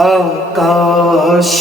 আকাশ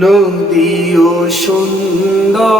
নদীও সুন্দর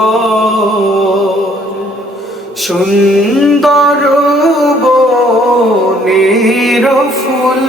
সুন্দর বনের ফুল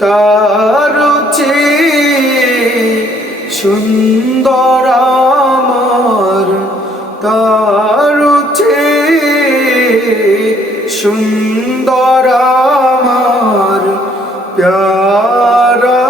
তার চেয়ে সুন্দর সুন্দর আমার প্যারা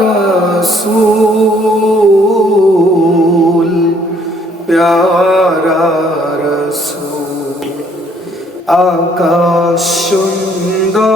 রসুল প্যারা রসুল। আকাশ সুন্দর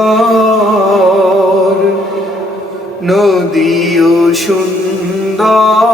নদীও সুন্দর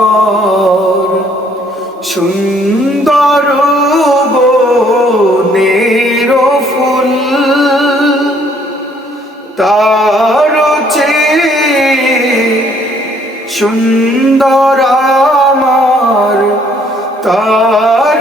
সুন্দর সুন্দর আমার তার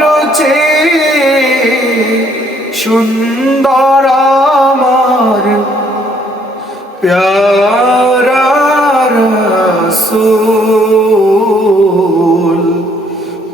সুন্দর আমার প্যারা রসুল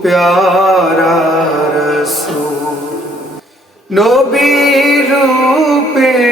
প্যারা রসুল। নবীর রূপে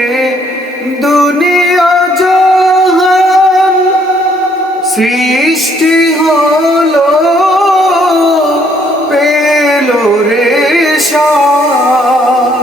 সৃষ্টি হলো পেল রে শান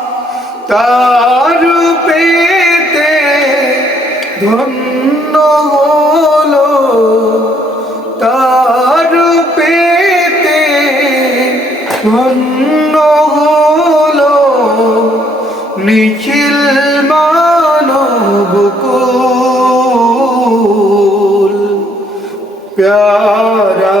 প্যারা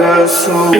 রসুল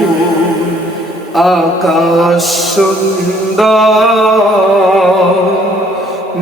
আকাশ সুন্দর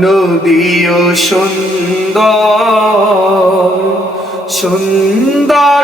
নদীও সুন্দর সুন্দর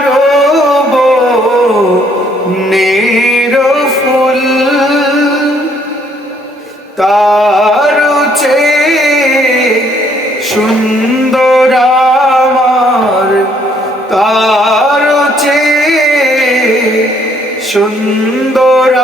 সুন্দর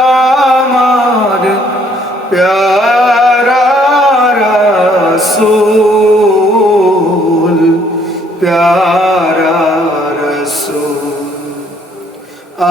প্যারা রসুল প্যারা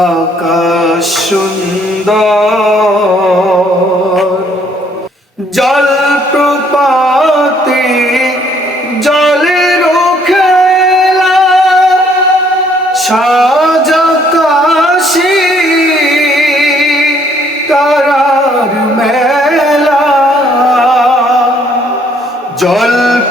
আকাশ সুন্দর। জল প্রপাতে জলের খেলা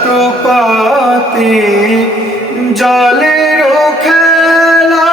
জল জলের খেলা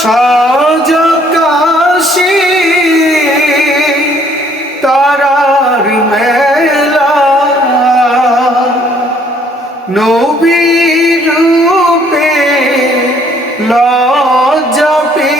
সাজা কাশি তারার মেলা। নবীর রূপে লজ্জা পে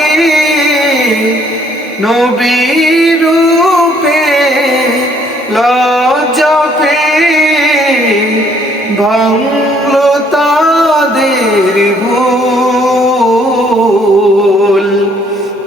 তাদের ভুল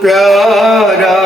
প্যারা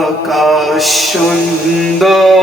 আকাশ সুন্দর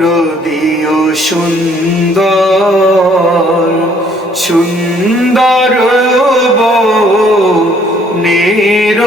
নদীও সুন্দর সুন্দর নের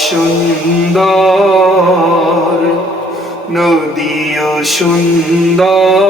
সুন্দর নদীও সুন্দর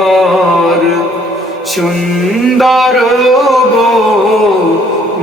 সুন্দর গো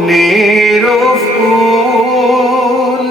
নেরো ফুল।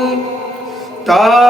তার